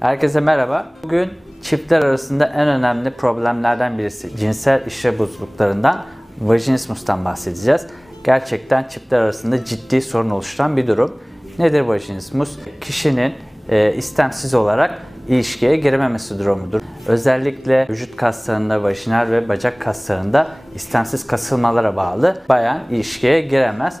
Herkese merhaba. Bugün çiftler arasında en önemli problemlerden birisi cinsel işlev bozukluklarından vajinismustan bahsedeceğiz. Gerçekten çiftler arasında ciddi sorun oluşturan bir durum. Nedir vajinismus? Kişinin e, istemsiz olarak ilişkiye girememesi durumudur. Özellikle vücut kaslarında, vajinal ve bacak kaslarında istemsiz kasılmalara bağlı bayan ilişkiye giremez.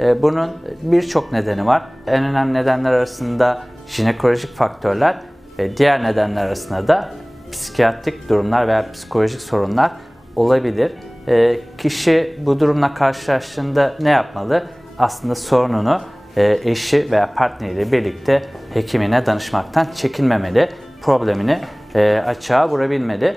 E, bunun birçok nedeni var. En önemli nedenler arasında jinekolojik faktörler ve diğer nedenler arasında da psikiyatrik durumlar veya psikolojik sorunlar olabilir. E, kişi bu durumla karşılaştığında ne yapmalı? Aslında sorununu e, eşi veya partneriyle birlikte hekimine danışmaktan çekinmemeli. Problemini e, açığa vurabilmeli.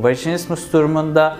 Vajinismus durumunda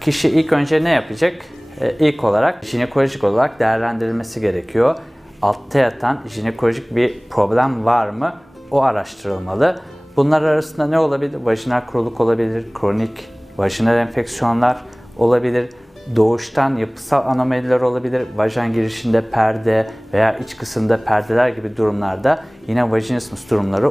kişi ilk önce ne yapacak? E, ilk olarak jinekolojik olarak değerlendirilmesi gerekiyor. Altta yatan jinekolojik bir problem var mı? O araştırılmalı. Bunlar arasında ne olabilir? Vajinal kuruluk olabilir, kronik vajinal enfeksiyonlar olabilir, doğuştan yapısal anomaliler olabilir. Vajen girişinde perde veya iç kısımda perdeler gibi durumlarda yine vajinismus durumları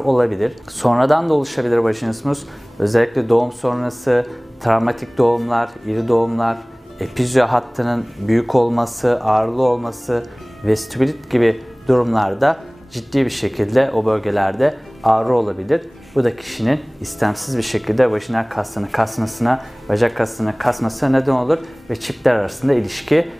olabilir. Sonradan da oluşabilir vajinismus. Özellikle doğum sonrası travmatik doğumlar, iri doğumlar, epizyo hattının büyük olması, ağırlı olması, vestibülit gibi durumlarda ciddi bir şekilde o bölgelerde ağrı olabilir. Bu da kişinin istemsiz bir şekilde vajinal kasını kasmasına, bacak kasını kasmasına neden olur ve çiftler arasında ilişki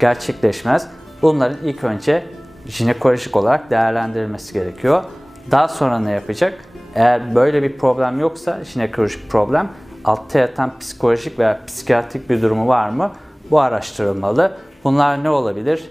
gerçekleşmez. Bunların ilk önce jinekolojik olarak değerlendirilmesi gerekiyor. Daha sonra ne yapacak? Eğer böyle bir problem yoksa jinekolojik problem altta yatan psikolojik veya psikiyatrik bir durumu var mı? Bu araştırılmalı. Bunlar ne olabilir?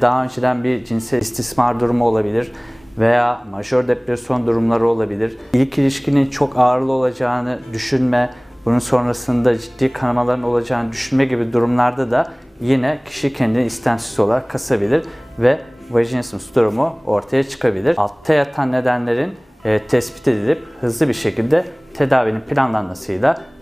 Daha önceden bir cinsel istismar durumu olabilir veya majör depresyon durumları olabilir. İlk ilişkinin çok ağırlı olacağını düşünme, bunun sonrasında ciddi kanamaların olacağını düşünme gibi durumlarda da yine kişi kendini istemsiz olarak kasabilir ve vajinismus durumu ortaya çıkabilir. Altta yatan nedenlerin e, tespit edilip hızlı bir şekilde tedavinin planlanmasıyla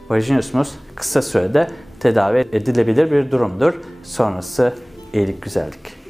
vajinismus kısa sürede tedavi edilebilir bir durumdur. Sonrası iyilik güzellik.